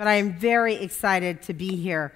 but I am very excited to be here.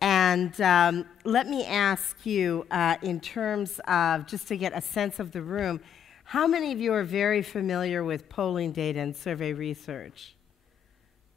And um, let me ask you, uh, in terms of just to get a sense of the room, how many of you are very familiar with polling data and survey research?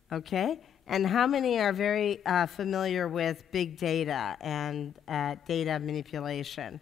Okay? And how many are very uh, familiar with big data and uh, data manipulation,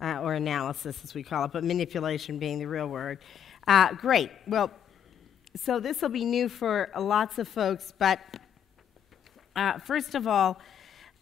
uh, or analysis as we call it, but manipulation being the real word? Uh, great. Well, so this will be new for lots of folks, but uh, first of all,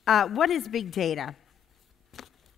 uh, what is big data?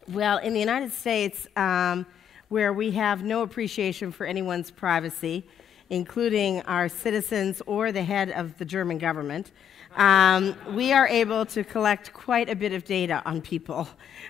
Well, in the United States, um, where we have no appreciation for anyone's privacy, including our citizens or the head of the German government, um, we are able to collect quite a bit of data on people,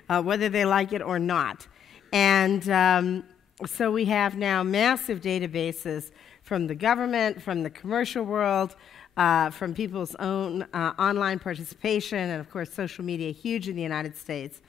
uh, whether they like it or not. And um, so we have now massive databases from the government, from the commercial world, uh, from people's own uh, online participation, and of course, social media, huge in the United States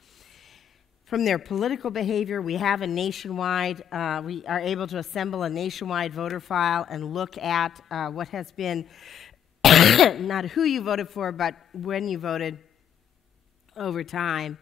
from their political behavior. We have a nationwide, uh, we are able to assemble a nationwide voter file and look at uh, what has been not who you voted for, but when you voted over time.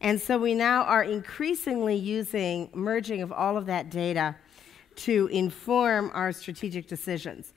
And so we now are increasingly using merging of all of that data to inform our strategic decisions,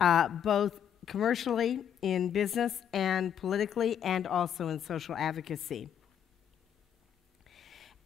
uh, both commercially, in business, and politically, and also in social advocacy.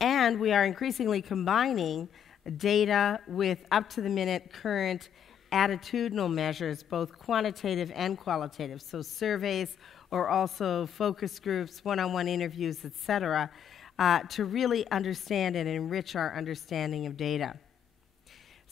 And we are increasingly combining data with up to the minute current attitudinal measures, both quantitative and qualitative, so surveys or also focus groups, one on one interviews, et cetera, uh, to really understand and enrich our understanding of data.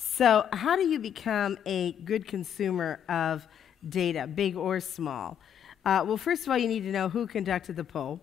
So, how do you become a good consumer of data, big or small? Uh, well, first of all, you need to know who conducted the poll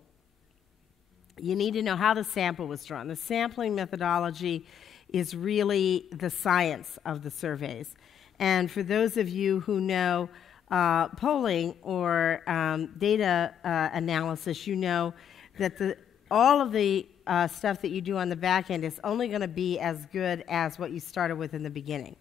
you need to know how the sample was drawn. The sampling methodology is really the science of the surveys. And for those of you who know uh, polling or um, data uh, analysis, you know that the, all of the uh, stuff that you do on the back end is only going to be as good as what you started with in the beginning.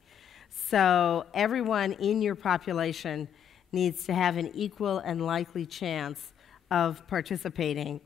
So everyone in your population needs to have an equal and likely chance of participating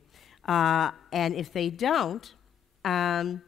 uh, and if they don't, um,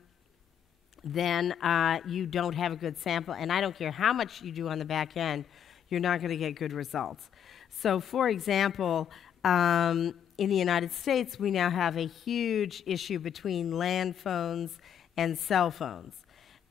then uh, you don't have a good sample. And I don't care how much you do on the back end, you're not going to get good results. So, for example, um, in the United States, we now have a huge issue between land phones and cell phones.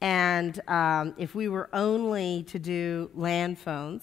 And um, if we were only to do land phones,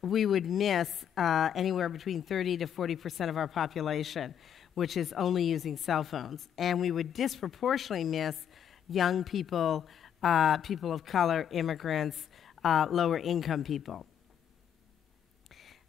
we would miss uh, anywhere between 30 to 40 percent of our population which is only using cell phones. And we would disproportionately miss young people, uh, people of color, immigrants, uh, lower income people.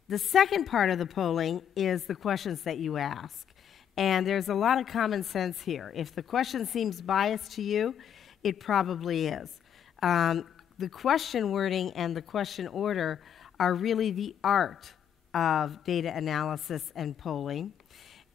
The second part of the polling is the questions that you ask. And there's a lot of common sense here. If the question seems biased to you, it probably is. Um, the question wording and the question order are really the art of data analysis and polling.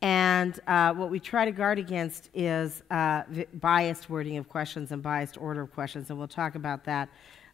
And uh, what we try to guard against is uh, biased wording of questions and biased order of questions, and we'll talk about that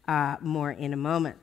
uh, more in a moment.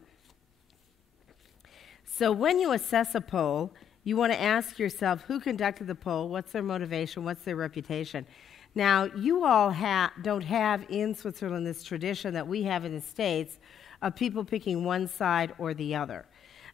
So, when you assess a poll, you want to ask yourself who conducted the poll, what's their motivation, what's their reputation. Now, you all ha- don't have in Switzerland this tradition that we have in the States of people picking one side or the other.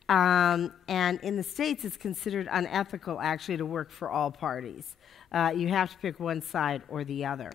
Um, and in the States, it's considered unethical actually to work for all parties. Uh, you have to pick one side or the other.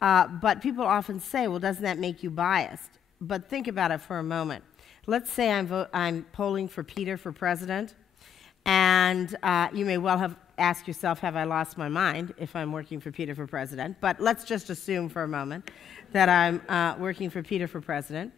Uh, but people often say, well, doesn't that make you biased? But think about it for a moment. Let's say I'm, I'm polling for Peter for president, and uh, you may well have asked yourself, have I lost my mind if I'm working for Peter for president? But let's just assume for a moment that I'm uh, working for Peter for president.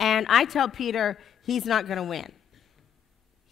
And I tell Peter he's not going to win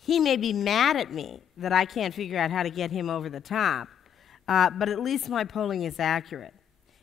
he may be mad at me that I can't figure out how to get him over the top, uh, but at least my polling is accurate.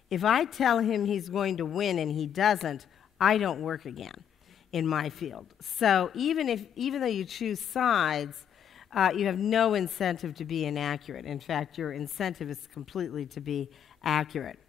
If I tell him he's going to win and he doesn't, I don't work again in my field. So even if even though you choose sides, uh, you have no incentive to be inaccurate. In fact, your incentive is completely to be accurate.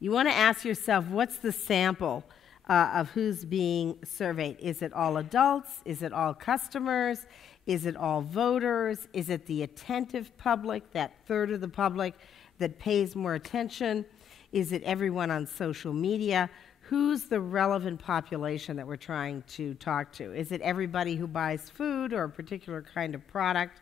You want to ask yourself, what's the sample uh, of who's being surveyed. Is it all adults? Is it all customers? Is it all voters? Is it the attentive public, that third of the public that pays more attention? Is it everyone on social media? Who's the relevant population that we're trying to talk to? Is it everybody who buys food or a particular kind of product?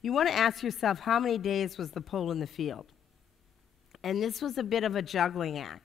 You want to ask yourself how many days was the poll in the field? And this was a bit of a juggling act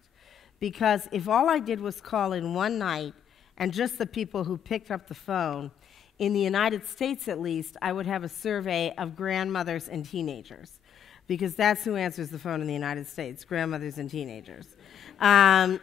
because if all I did was call in one night and just the people who picked up the phone, in the United States at least, I would have a survey of grandmothers and teenagers because that's who answers the phone in the United States grandmothers and teenagers. Um,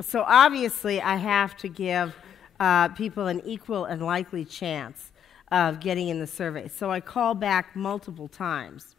so obviously, I have to give uh, people an equal and likely chance of getting in the survey. So I call back multiple times.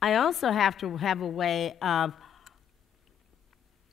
I also have to have a way of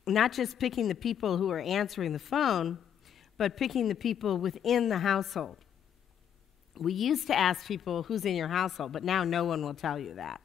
not just picking the people who are answering the phone, but picking the people within the household. We used to ask people who's in your household, but now no one will tell you that.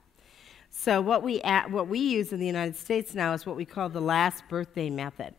So what we what we use in the United States now is what we call the last birthday method.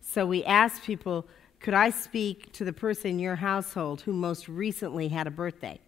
So we ask people, could I speak to the person in your household who most recently had a birthday?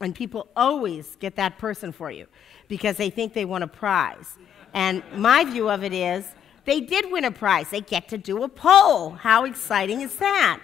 And people always get that person for you because they think they won a prize. And my view of it is they did win a prize. They get to do a poll. How exciting is that?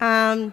Um,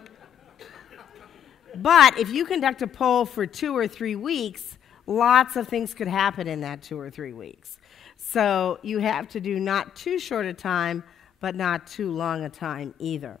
but if you conduct a poll for two or three weeks, lots of things could happen in that two or three weeks. So you have to do not too short a time, but not too long a time either.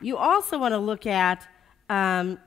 You also want to look at, um,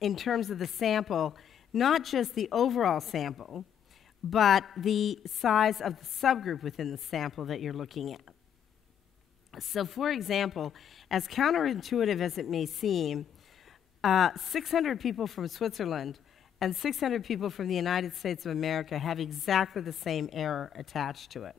in terms of the sample, not just the overall sample, but the size of the subgroup within the sample that you're looking at. So, for example, as counterintuitive as it may seem, uh, 600 people from Switzerland and 600 people from the United States of America have exactly the same error attached to it.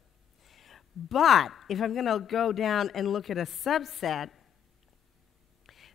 But if I'm going to go down and look at a subset,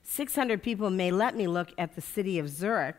600 people may let me look at the city of Zurich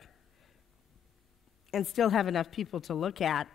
and still have enough people to look at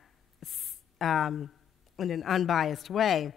um, in an unbiased way.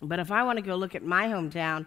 But if I want to go look at my hometown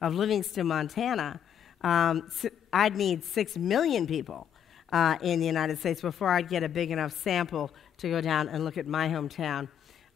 of Livingston, Montana, um, I'd need six million people uh, in the United States before I'd get a big enough sample to go down and look at my hometown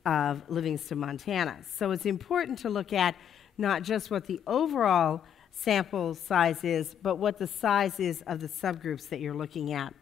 of Livingston, Montana. So it's important to look at not just what the overall sample size is, but what the size is of the subgroups that you're looking at.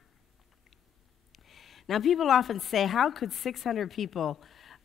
Now, people often say, how could 600 people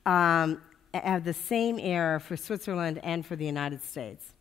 um, have the same error for Switzerland and for the United States?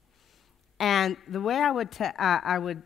And the way I would, uh, I would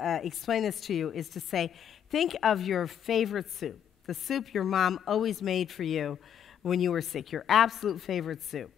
uh, explain this to you is to say, think of your favorite soup, the soup your mom always made for you when you were sick, your absolute favorite soup.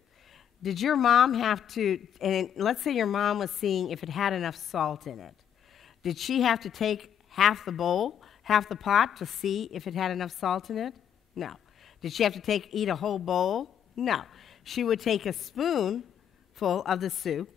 Did your mom have to, and let's say your mom was seeing if it had enough salt in it. Did she have to take half the bowl half the pot to see if it had enough salt in it? No. Did she have to take eat a whole bowl? No. She would take a spoonful of the soup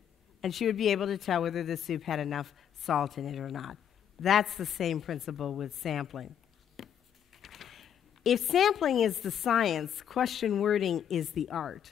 and she would be able to tell whether the soup had enough salt in it or not. That's the same principle with sampling. If sampling is the science, question wording is the art.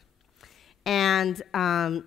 And um,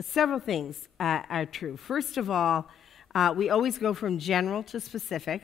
several things uh, are true. First of all, uh, we always go from general to specific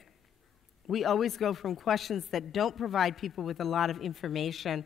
we always go from questions that don't provide people with a lot of information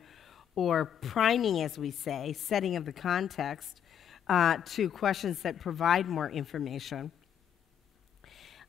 or priming, as we say, setting of the context, uh, to questions that provide more information.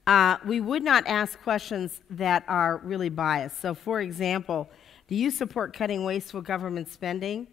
Uh, we would not ask questions that are really biased. So, for example, do you support cutting wasteful government spending?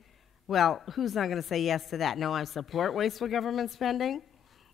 Well, who's not going to say yes to that? No, I support wasteful government spending.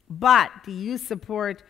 But do you support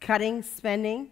cutting spending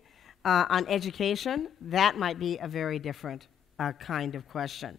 uh, on education, that might be a very different uh, kind of question.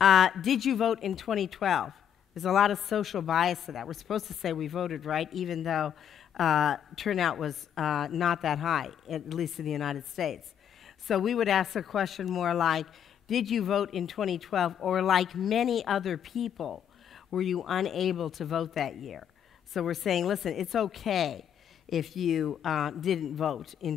Uh, did you vote in 2012? There's a lot of social bias to that. We're supposed to say we voted right, even though uh, turnout was uh, not that high, at least in the United States. So we would ask a question more like, did you vote in 2012? Or like many other people, were you unable to vote that year? So we're saying, listen, it's okay if you uh, didn't vote in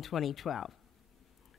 2012.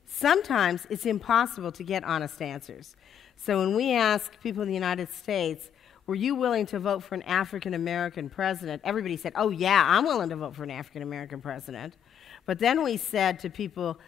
Sometimes it's impossible to get honest answers. So when we ask people in the United States, were you willing to vote for an African American president? Everybody said, oh, yeah, I'm willing to vote for an African American president. But then we said to people,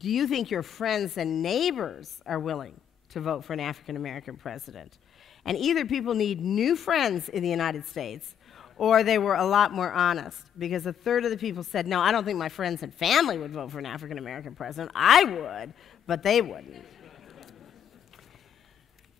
do you think your friends and neighbors are willing to vote for an African American president? And either people need new friends in the United States or they were a lot more honest because a third of the people said, No, I don't think my friends and family would vote for an African American president. I would, but they wouldn't.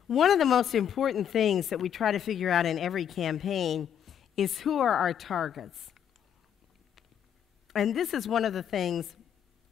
One of the most important things that we try to figure out in every campaign is who are our targets. And this is one of the things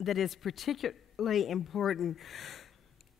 that is particularly important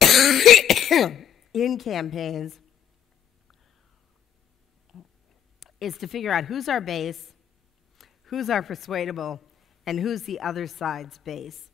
in campaigns is to figure out who's our base, who's our persuadable, and who's the other side's base.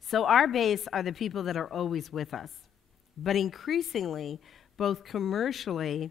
So our base are the people that are always with us. But increasingly, both commercially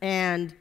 and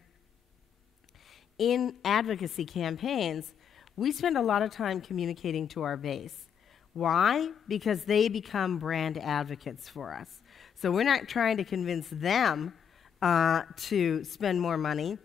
in advocacy campaigns, we spend a lot of time communicating to our base. Why? Because they become brand advocates for us. So we're not trying to convince them uh, to spend more money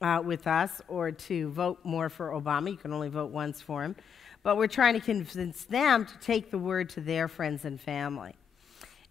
uh, with us or to vote more for Obama. You can only vote once for him. But we're trying to convince them to take the word to their friends and family.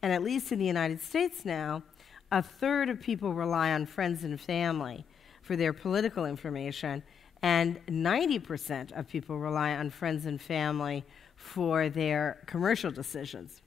And at least in the United States now, a third of people rely on friends and family for their political information, and 90% of people rely on friends and family for their commercial decisions.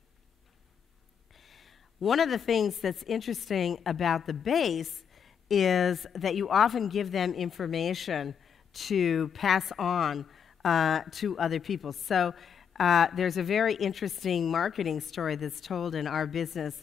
One of the things that's interesting about the base is that you often give them information to pass on uh, to other people. So uh, there's a very interesting marketing story that's told in our business.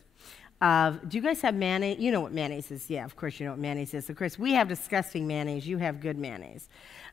Of, do you guys have mayonnaise? You know what mayonnaise is. Yeah, of course you know what mayonnaise is. Of course, we have disgusting mayonnaise. You have good mayonnaise.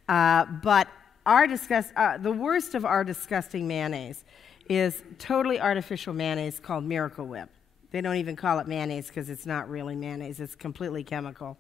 Uh, but our disgust, uh, the worst of our disgusting mayonnaise is totally artificial mayonnaise called Miracle Whip. They don't even call it mayonnaise because it's not really mayonnaise, it's completely chemical.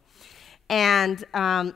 And um,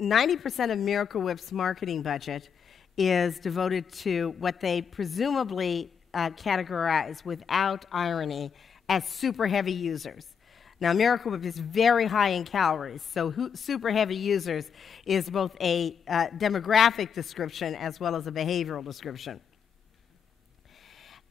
90% of Miracle Whip's marketing budget is devoted to what they presumably uh, categorize without irony as super heavy users. Now, Miracle Whip is very high in calories, so super heavy users is both a uh, demographic description as well as a behavioral description.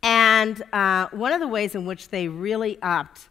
And uh, one of the ways in which they really upped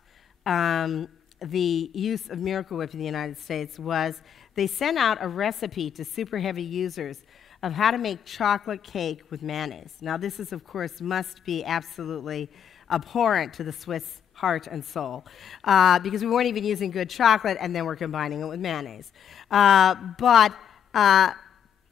um, the use of Miracle Whip in the United States was they sent out a recipe to super heavy users of how to make chocolate cake with mayonnaise. Now, this is, of course, must be absolutely abhorrent to the Swiss heart and soul uh, because we weren't even using good chocolate and then we're combining it with mayonnaise. Uh, but uh,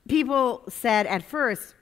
people said at first,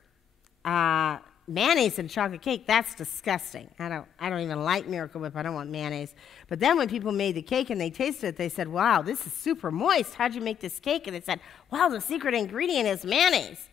uh, mayonnaise and chocolate cake, that's disgusting. I don't, I don't even like Miracle Whip. I don't want mayonnaise. But then when people made the cake and they tasted it, they said, wow, this is super moist. How'd you make this cake? And they said, wow, the secret ingredient is mayonnaise.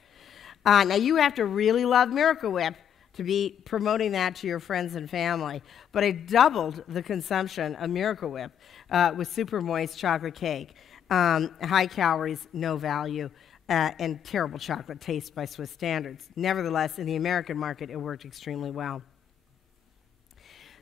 Uh, now, you have to really love Miracle Whip to be promoting that to your friends and family. But it doubled the consumption of Miracle Whip uh, with super moist chocolate cake. Um, high calories, no value, uh, and terrible chocolate taste by Swiss standards. Nevertheless, in the American market, it worked extremely well.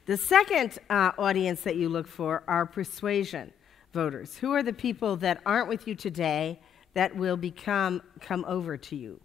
The second uh, audience that you look for are persuasion voters. Who are the people that aren't with you today that will become come over to you?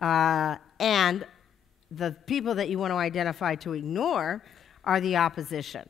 Uh, and the people that you want to identify to ignore are the opposition.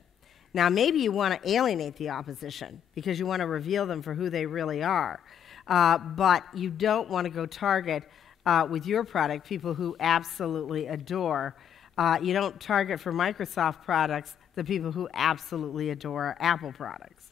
Now, maybe you want to alienate the opposition because you want to reveal them for who they really are. Uh, but you don't want to go target uh, with your product people who absolutely adore. Uh, you don't target for Microsoft products the people who absolutely adore Apple products.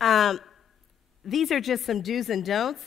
Um, these are just some do's and don'ts.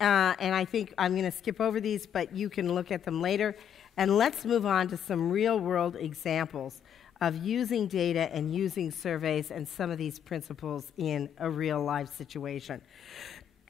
Uh, and I think I'm going to skip over these, but you can look at them later. And let's move on to some real world examples of using data and using surveys and some of these principles in a real life situation.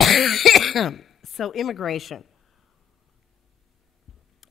so, immigration.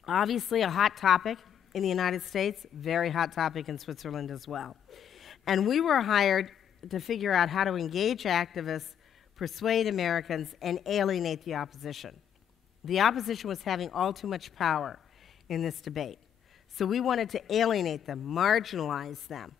Obviously, a hot topic in the United States, very hot topic in Switzerland as well. And we were hired to figure out how to engage activists persuade Americans, and alienate the opposition. The opposition was having all too much power in this debate. So we wanted to alienate them, marginalize them.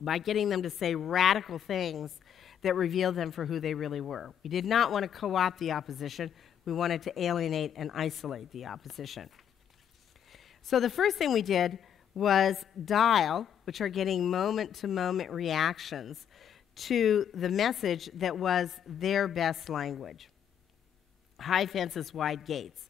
by getting them to say radical things that revealed them for who they really were. We did not want to co opt the opposition, we wanted to alienate and isolate the opposition. So the first thing we did was dial, which are getting moment to moment reactions to the message that was their best language high fences, wide gates.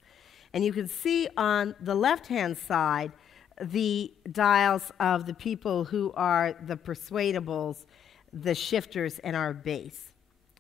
And you can see on the left hand side the dials of the people who are the persuadables, the shifters, and our base.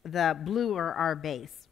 The blue are our base.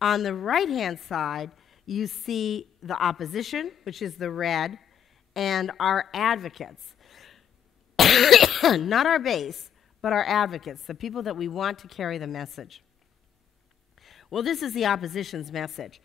On the right hand side, you see the opposition, which is the red, and our advocates. Not our base, but our advocates, the people that we want to carry the message. Well, this is the opposition's message,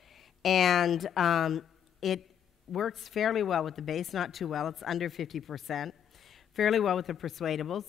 and um, it works fairly well with the base, not too well. It's under 50%. Fairly well with the persuadables,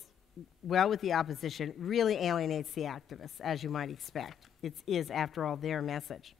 well with the opposition, really alienates the activists, as you might expect. It is, after all, their message.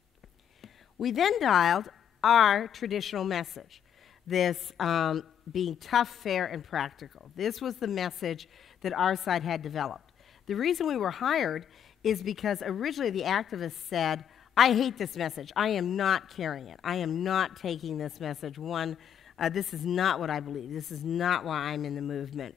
We then dialed our traditional message this um, being tough, fair, and practical. This was the message that our side had developed. The reason we were hired is because originally the activists said, I hate this message. I am not carrying it. I am not taking this message. One, uh, this is not what I believe. This is not why I'm in the movement.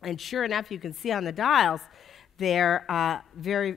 And sure enough, you can see on the dials, they're uh, very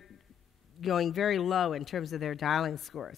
going very low in terms of their dialing scores.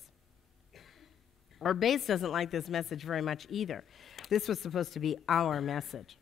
Our base doesn't like this message very much either. This was supposed to be our message.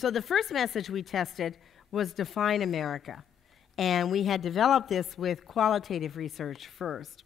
So the first message we tested was Define America. And we had developed this with qualitative research first.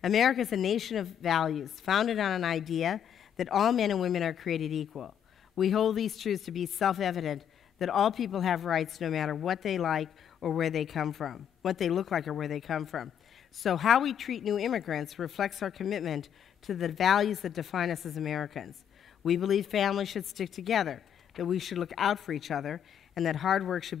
America is a nation of values founded on an idea that all men and women are created equal. We hold these truths to be self evident that all people have rights no matter what they like or where they come from, what they look like or where they come from. So, how we treat new immigrants reflects our commitment to the values that define us as Americans. We believe families should stick together, that we should look out for each other, and that hard work should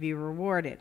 be rewarded.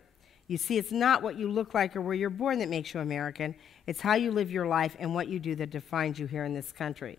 You see, it's not what you look like or where you're born that makes you American. It's how you live your life and what you do that defines you here in this country.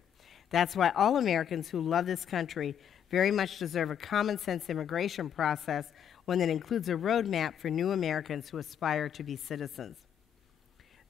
That's why all Americans who love this country very much deserve a common sense immigration process, one that includes a roadmap for new Americans who aspire to be citizens.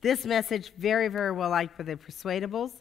This message, very, very well liked by the persuadables,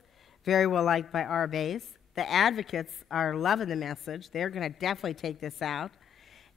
very well liked by our base. The advocates are loving the message. They're going to definitely take this out.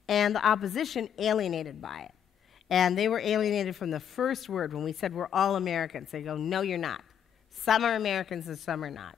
And the opposition alienated by it. And they were alienated from the first word when we said we're all Americans. They go, no, you're not. Some are Americans and some are not.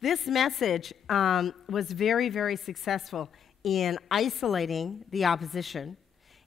This message um, was very, very successful in isolating the opposition.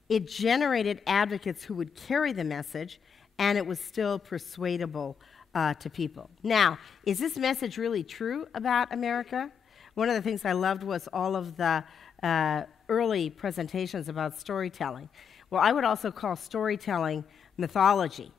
It generated advocates who would carry the message, and it was still persuadable uh, to people. Now, is this message really true about America? One of the things I loved was all of the uh, early presentations about storytelling. Well, I would also call storytelling mythology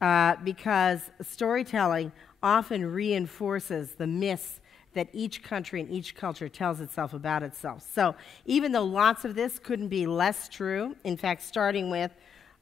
uh, because storytelling often reinforces the myths that each country and each culture tells itself about itself. So, even though lots of this couldn't be less true, in fact, starting with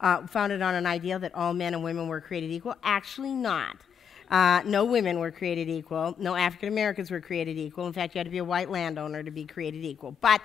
uh, founded on an idea that all men and women were created equal, actually not. Uh, no women were created equal. No African Americans were created equal. In fact, you had to be a white landowner to be created equal. But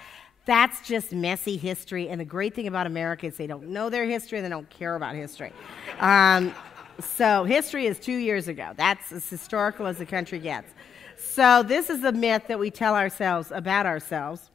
that's just messy history. And the great thing about America is they don't know their history and they don't care about history. Um, so history is two years ago. That's as historical as the country gets. So this is the myth that we tell ourselves about ourselves.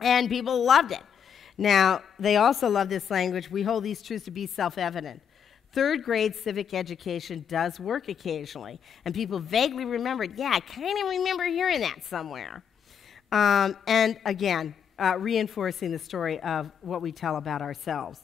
And people loved it. Now, they also love this language. We hold these truths to be self evident. Third grade civic education does work occasionally, and people vaguely remembered. Yeah, I kind of remember hearing that somewhere. Um, and again, uh, reinforcing the story of what we tell about ourselves.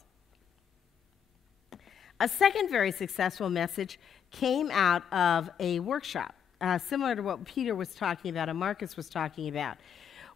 A second very successful message came out of a workshop, uh, similar to what Peter was talking about and Marcus was talking about,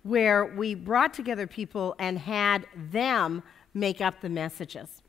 where we brought together people and had them make up the messages.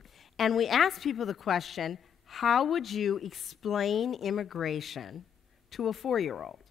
And we asked people the question how would you explain immigration to a four year old?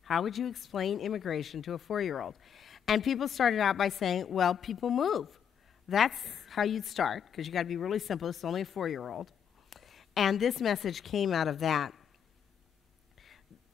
How would you explain immigration to a four year old? And people started out by saying, well, people move. That's how you'd start, because you got to be really simple. It's only a four year old. And this message came out of that.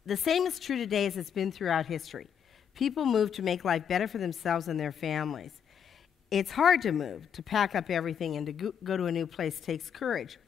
The same is true today as it's been throughout history. People move to make life better for themselves and their families. It's hard to move, to pack up everything and to go to a new place takes courage.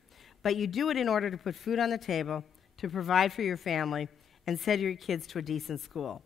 But you do it in order to put food on the table, to provide for your family, and send your kids to a decent school.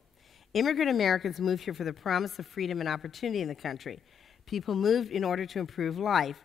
Immigrant Americans move here for the promise of freedom and opportunity in the country. People move in order to improve life.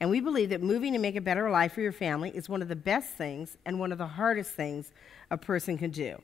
And we believe that moving to make a better life for your family is one of the best things and one of the hardest things a person can do.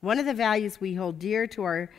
One of the values we hold dear to our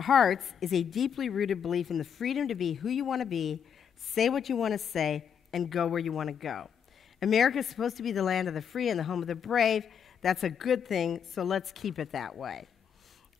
hearts is a deeply rooted belief in the freedom to be who you want to be, say what you want to say, and go where you want to go. America is supposed to be the land of the free and the home of the brave. That's a good thing, so let's keep it that way.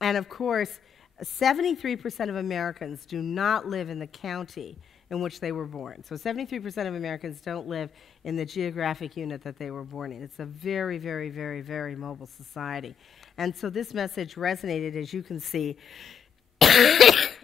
And of course, 73% of Americans do not live in the county in which they were born. So 73% of Americans don't live in the geographic unit that they were born in. It's a very, very, very, very mobile society. And so this message resonated, as you can see,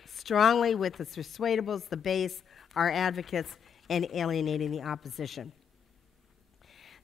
strongly with the persuadables, the base, our advocates, and alienating the opposition.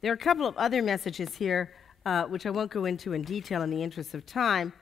There are a couple of other messages here, uh, which I won't go into in detail in the interest of time,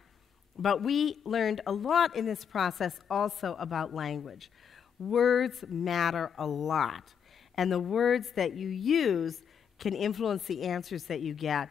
but we learned a lot in this process also about language. Words matter a lot, and the words that you use can influence the answers that you get.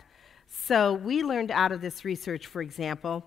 So we learned out of this research, for example,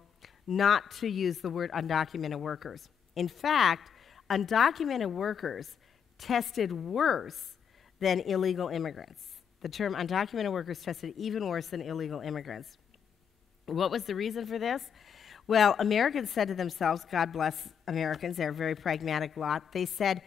not to use the word undocumented workers. In fact, undocumented workers tested worse than illegal immigrants. The term undocumented workers tested even worse than illegal immigrants. What was the reason for this? Well, Americans said to themselves, God bless Americans, they're a very pragmatic lot. They said,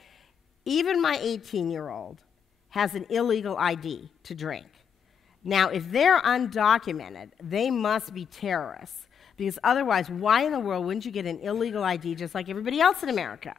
even my 18 year old has an illegal ID to drink. Now, if they're undocumented, they must be terrorists because otherwise, why in the world wouldn't you get an illegal ID just like everybody else in America?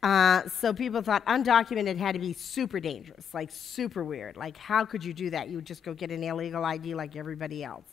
Uh, so people thought undocumented had to be super dangerous, like super weird. Like, how could you do that? You would just go get an illegal ID like everybody else.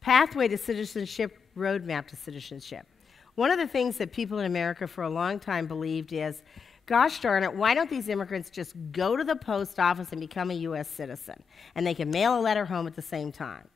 Pathway to citizenship, roadmap to citizenship. One of the things that people in America for a long time believed is gosh darn it, why don't these immigrants just go to the post office and become a U.S. citizen? And they can mail a letter home at the same time.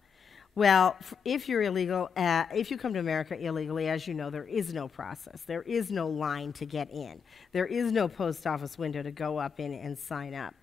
Well, if you're illegal, uh, if you come to America illegally, as you know, there is no process. There is no line to get in. There is no post office window to go up in and sign up.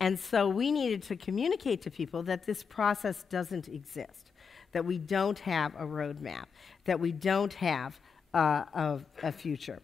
And so we needed to communicate to people that this process doesn't exist, that we don't have a roadmap, that we don't have uh, a, a, future.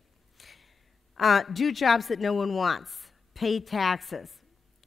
Uh, do jobs that no one wants, pay taxes.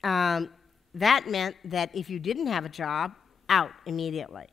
Um, that meant that if you didn't have a job, out immediately.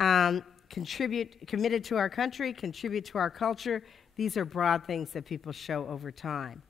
Um, contribute, committed to our country, contribute to our culture. These are broad things that people show over time.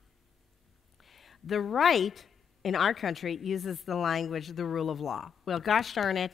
The right in our country uses the language, the rule of law. Well, gosh darn it,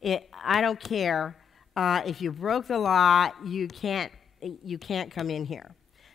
it I don't care. Uh, if you broke the law, you can't, you can't come in here.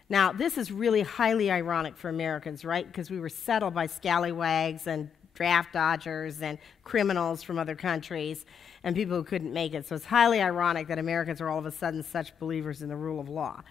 Now, this is really highly ironic for Americans, right? Because we were settled by scallywags and draft dodgers and criminals from other countries and people who couldn't make it. So it's highly ironic that Americans are all of a sudden such believers in the rule of law.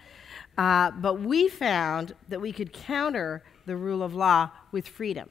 Uh, but we found that we could counter the rule of law with freedom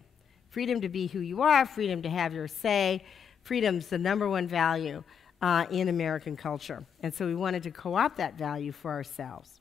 freedom to be who you are, freedom to have your say. Freedom's the number one value uh, in American culture. And so we wanted to co opt that value for ourselves.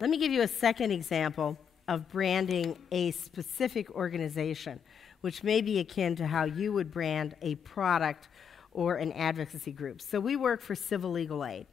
Let me give you a second example of branding a specific organization, which may be akin to how you would brand a product or an advocacy group. So we work for Civil Legal Aid.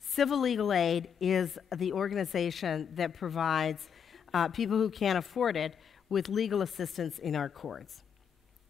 Civil Legal Aid is the organization that provides uh, people who can't afford it with legal assistance in our courts.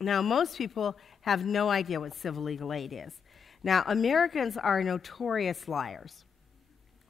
Now, most people have no idea what civil legal aid is. Now, Americans are notorious liars.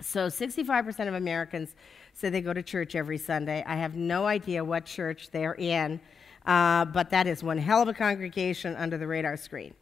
So, 65% of Americans say they go to church every Sunday. I have no idea what church they're in, uh, but that is one hell of a congregation under the radar screen.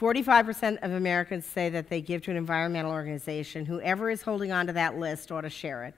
45% of Americans say that they give to an environmental organization. Whoever is holding on to that list ought to share it,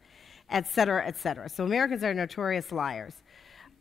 et cetera, et cetera. So Americans are notorious liars.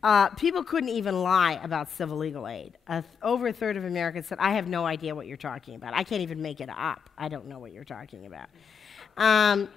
Uh, people couldn't even lie about civil legal aid. Uh, over a third of Americans said, I have no idea what you're talking about. I can't even make it up. I don't know what you're talking about. Um,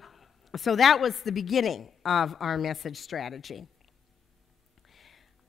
so that was the beginning of our message strategy.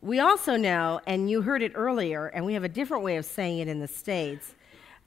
We also know, and you heard it earlier, and we have a different way of saying it in the States,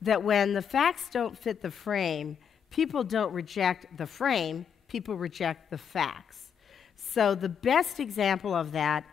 that when the facts don't fit the frame, people don't reject the frame, people reject the facts. So, the best example of that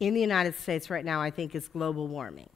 in the United States right now, I think, is global warming.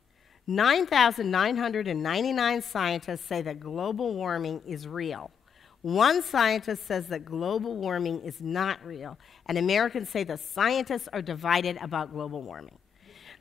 9,999 scientists say that global warming is real. One scientist says that global warming is not real, and Americans say the scientists are divided about global warming.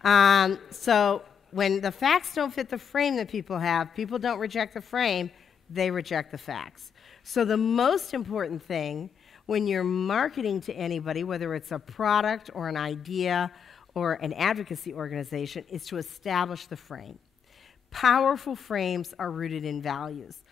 Um, so when the facts don't fit the frame that people have, people don't reject the frame, they reject the facts. So the most important thing when you're marketing to anybody, whether it's a product or an idea or an advocacy organization, is to establish the frame. Powerful frames are rooted in values.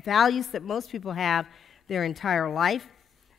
values that most people have their entire life,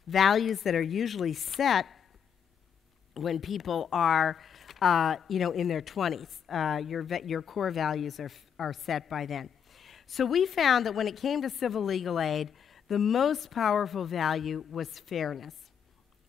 values that are usually set when people are, uh, you know, in their 20s. Uh, your, your core values are, are set by then. So we found that when it came to civil legal aid, the most powerful value was fairness.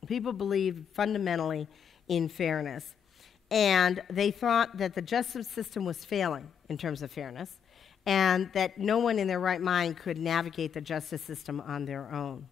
People believed fundamentally in fairness. And they thought that the justice system was failing in terms of fairness, and that no one in their right mind could navigate the justice system on their own.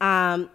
Um,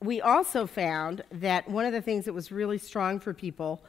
we also found that one of the things that was really strong for people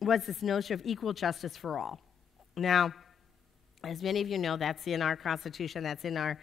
was this notion of equal justice for all. Now, as many of you know, that's in our Constitution, that's in our,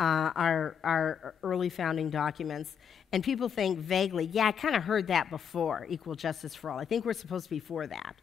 uh, our, our early founding documents. And people think vaguely, yeah, I kind of heard that before, equal justice for all. I think we're supposed to be for that.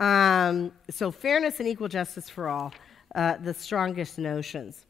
Um, so, fairness and equal justice for all, uh, the strongest notions.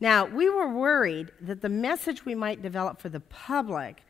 Now, we were worried that the message we might develop for the public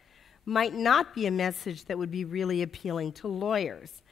might not be a message that would be really appealing to lawyers.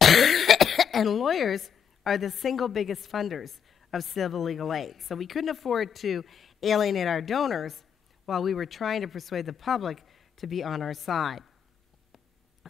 and lawyers are the single biggest funders of civil legal aid. So we couldn't afford to alienate our donors while we were trying to persuade the public to be on our side.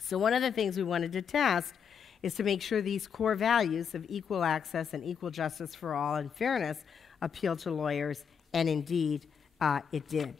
So, one of the things we wanted to test is to make sure these core values of equal access and equal justice for all and fairness appeal to lawyers and indeed uh, it did.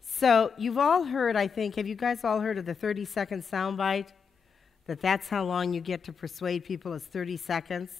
So you've all heard, I think, have you guys all heard of the 30 second soundbite? That that's how long you get to persuade people is 30 seconds?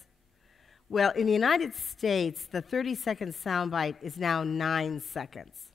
Well, in the United States, the 30 second soundbite is now nine seconds.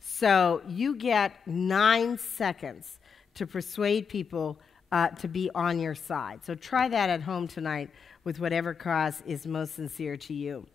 So you get nine seconds to persuade people uh, to be on your side. So try that at home tonight with whatever cause is most sincere to you.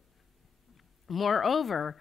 Moreover,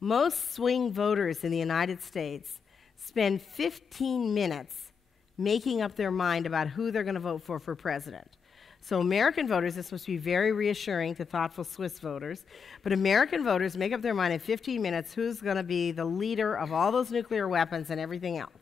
most swing voters in the United States spend 15 minutes making up their mind about who they're going to vote for for president. So, American voters, this must be very reassuring to thoughtful Swiss voters, but American voters make up their mind in 15 minutes who's going to be the leader of all those nuclear weapons and everything else.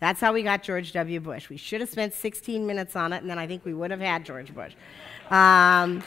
That's how we got George W. Bush. We should have spent 16 minutes on it, and then I think we would have had George Bush. Um,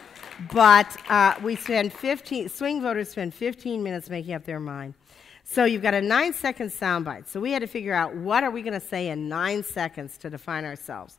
but uh, we spend 15, swing voters spend 15 minutes making up their mind. So you've got a nine second soundbite. So we had to figure out what are we going to say in nine seconds to define ourselves.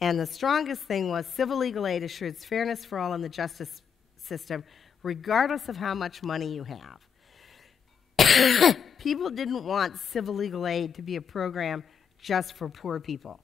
And the strongest thing was civil legal aid assures fairness for all in the justice system, regardless of how much money you have. people didn't want civil legal aid to be a program just for poor people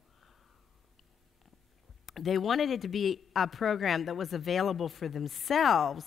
they wanted it to be a program that was available for themselves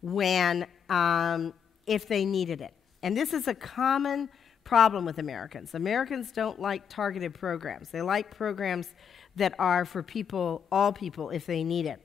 when, um, if they needed it. And this is a common problem with Americans. Americans don't like targeted programs. They like programs that are for people, all people, if they need it.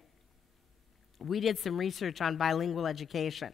We did some research on bilingual education.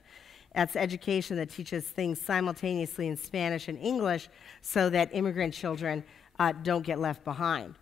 That's education that teaches things simultaneously in Spanish and English so that immigrant children uh, don't get left behind.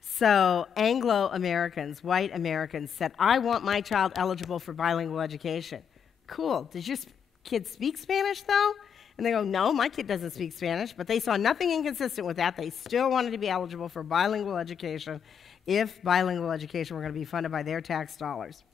So, Anglo Americans, white Americans, said, I want my child eligible for bilingual education. Cool. Does your kid speak Spanish, though? And they go, No, my kid doesn't speak Spanish. But they saw nothing inconsistent with that. They still wanted to be eligible for bilingual education if bilingual education were going to be funded by their tax dollars.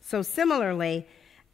So, similarly,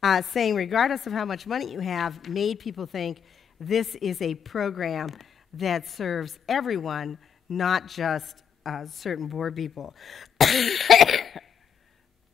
uh, saying, regardless of how much money you have, made people think this is a program that serves everyone, not just uh, certain board people.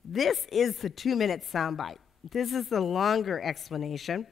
this is the two minute soundbite. This is the longer explanation.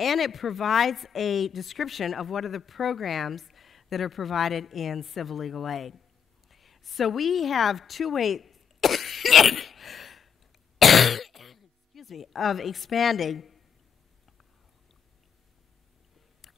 And it provides a description of what are the programs that are provided in civil legal aid. So we have two ways. me, of expanding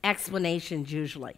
explanations usually.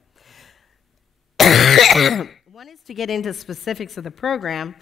One is to get into specifics of the program,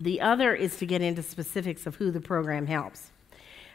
the other is to get into specifics of who the program helps.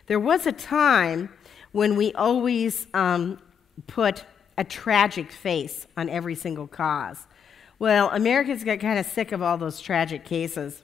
There was a time when we always um, put a tragic face on every single cause. Well, Americans got kind of sick of all those tragic cases.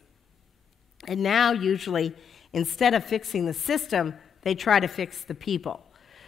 And now, usually, instead of fixing the system, they try to fix the people.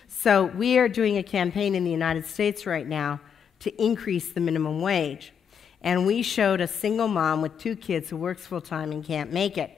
So, we are doing a campaign in the United States right now to increase the minimum wage. And we showed a single mom with two kids who works full time and can't make it.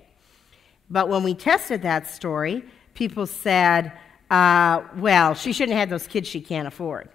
But when we tested that story, people said, uh, well, she shouldn't have those kids she can't afford.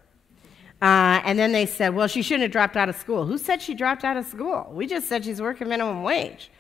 Uh, and then they said, well, she shouldn't have dropped out of school. Who said she dropped out of school? We just said she's working minimum wage.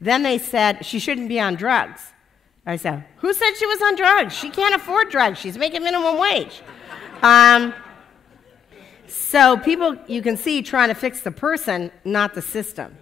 Then they said she shouldn't be on drugs. I said, who said she was on drugs? She can't afford drugs. She's making minimum wage. Um, so people, you can see, trying to fix the person, not the system.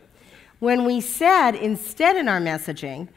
When we said instead in our messaging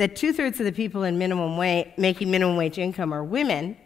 that two thirds of the people in minimum making minimum wage income are women,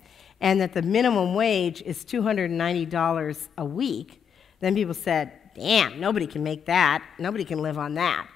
and that the minimum wage is $290 a week, then people said, damn, nobody can make that. Nobody can live on that.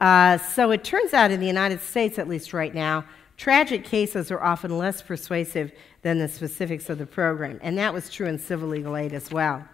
Uh, so it turns out in the United States, at least right now, tragic cases are often less persuasive than the specifics of the program. And that was true in civil legal aid as well.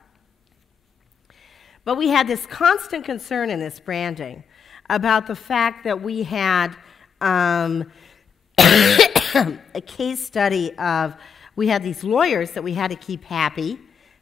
But we had this constant concern in this branding about the fact that we had um, a case study of, we had these lawyers that we had to keep happy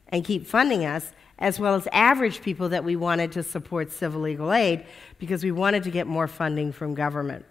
and keep funding us, as well as average people that we wanted to support civil legal aid because we wanted to get more funding from government.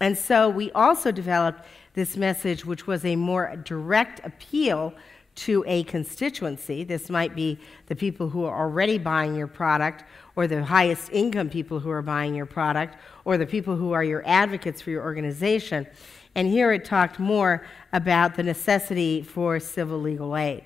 And so we also developed this message, which was a more direct appeal to a constituency. This might be the people who are already buying your product, or the highest income people who are buying your product, or the people who are your advocates for your organization. And here it talked more about the necessity for civil legal aid.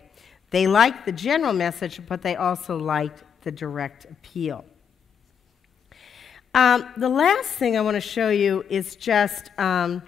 They liked the general message, but they also liked the direct appeal. Um, the last thing I want to show you is just um,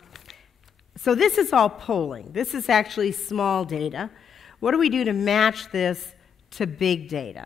so this is all polling. This is actually small data. What do we do to match this to big data?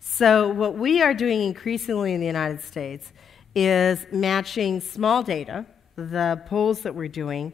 So, what we are doing increasingly in the United States is matching small data, the polls that we're doing,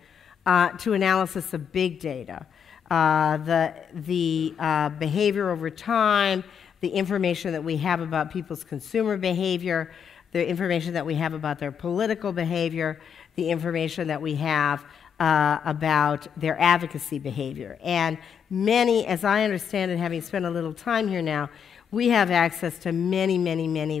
uh, to analysis of big data. Uh, the the uh, behavior over time, the information that we have about people's consumer behavior, the information that we have about their political behavior, the information that we have uh, about their advocacy behavior. And many, as I understand it, having spent a little time here now, we have access to many, many, many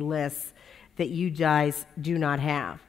lists that you guys do not have.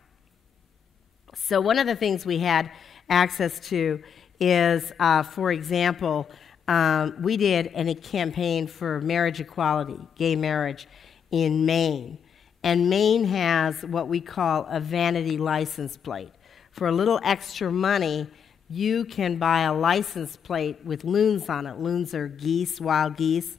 So, one of the things we had access to is, uh, for example, um, we did a campaign for marriage equality, gay marriage, in Maine. And Maine has what we call a vanity license plate for a little extra money, you can buy a license plate with loons on it. Loons are geese, wild geese,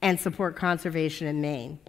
and support conservation in Maine.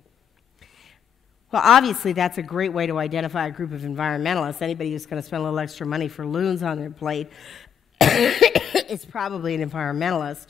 Well, obviously, that's a great way to identify a group of environmentalists. Anybody who's going to spend a little extra money for loons on their plate is probably an environmentalist.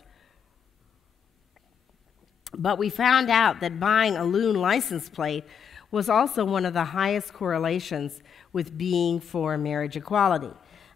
But we found out that buying a loon license plate was also one of the highest correlations with being for marriage equality.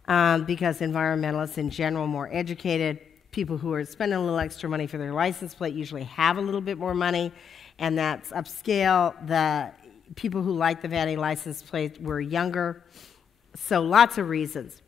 Um, because environmentalists in general more educated, people who are spending a little extra money for their license plate usually have a little bit more money, and that's upscale. The people who like the vanity license plate were younger, so lots of reasons.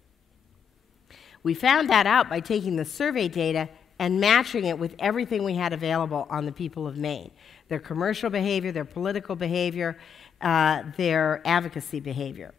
We found that out by taking the survey data and matching it with everything we had available on the people of Maine their commercial behavior, their political behavior, uh, their advocacy behavior.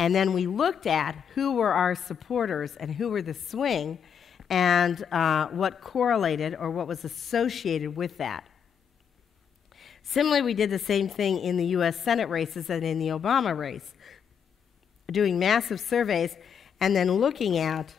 And then we looked at who were our supporters and who were the swing and uh, what correlated or what was associated with that. Similarly, we did the same thing in the US Senate races and in the Obama race, doing massive surveys and then looking at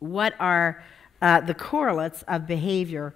what are uh, the correlates of behavior.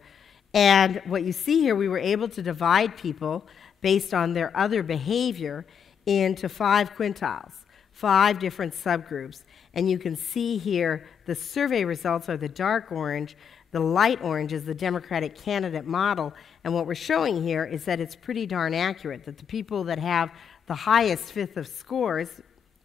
And what you see here, we were able to divide people based on their other behavior into five quintiles. five different subgroups. And you can see here the survey results are the dark orange, the light orange is the Democratic candidate model. And what we're showing here is that it's pretty darn accurate, that the people that have the highest fifth of scores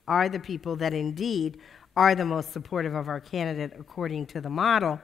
are the people that indeed are the most supportive of our candidate according to the model.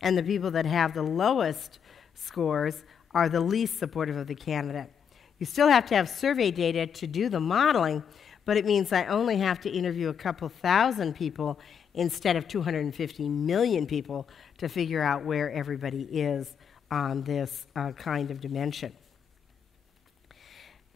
And the people that have the lowest scores are the least supportive of the candidate. You still have to have survey data to do the modeling, but it means I only have to interview a couple thousand people instead of 250 million people to figure out where everybody is on this uh, kind of dimension.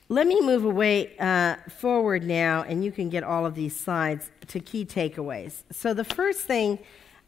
Let me move away uh, forward now, and you can get all of these slides to key takeaways. So, the first thing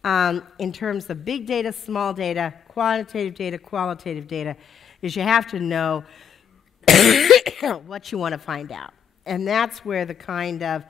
um, in terms of big data, small data, quantitative data, qualitative data, is you have to know what you want to find out. And that's where the kind of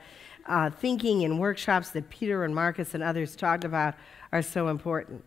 uh, thinking and workshops that Peter and Marcus and others talked about are so important.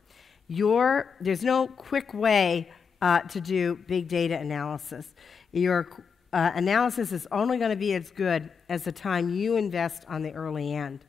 Your, there's no quick way uh, to do big data analysis. Your uh, analysis is only going to be as good as the time you invest on the early end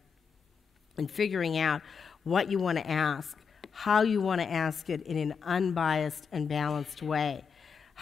in figuring out what you want to ask, how you want to ask it in an unbiased and balanced way,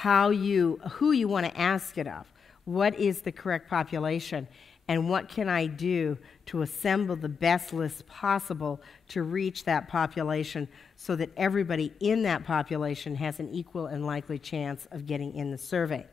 how you, who you want to ask it of, what is the correct population, and what can I do to assemble the best list possible to reach that population so that everybody in that population has an equal and likely chance of getting in the survey.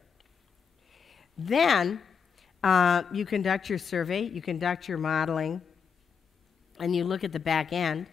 Then uh, you conduct your survey, you conduct your modeling, and you look at the back end.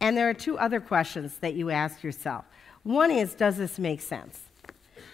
And there are two other questions that you ask yourself. One is, does this make sense?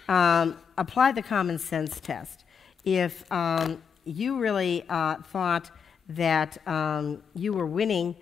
Um, apply the common sense test. If um, you really uh, thought that um, you were winning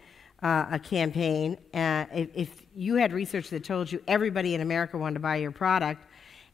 uh, a campaign, uh, if, if, you had research that told you everybody in America wanted to buy your product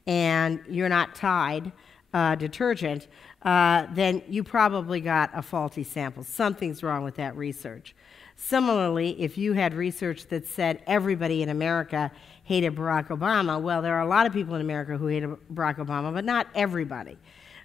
and you're not Tide uh, detergent, uh, then you probably got a faulty sample. Something's wrong with that research. Similarly, if you had research that said everybody in America hated Barack Obama, well, there are a lot of people in America who hated Barack Obama, but not everybody.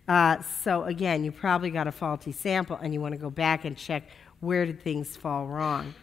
Uh, so again, you probably got a faulty sample and you want to go back and check where did things fall wrong.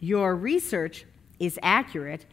Your research is accurate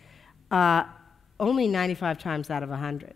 uh, only 95 times out of 100.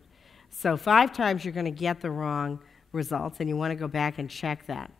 So five times you're going to get the wrong results and you want to go back and check that.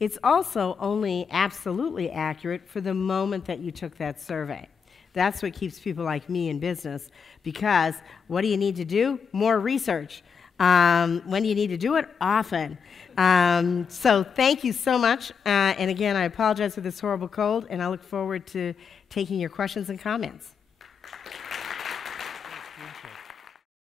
It's also only absolutely accurate for the moment that you took that survey. That's what keeps people like me in business because what do you need to do? More research. Um, when do you need to do it? Often. Um, so thank you so much. Uh, and again, I apologize for this horrible cold, and I look forward to taking your questions and comments.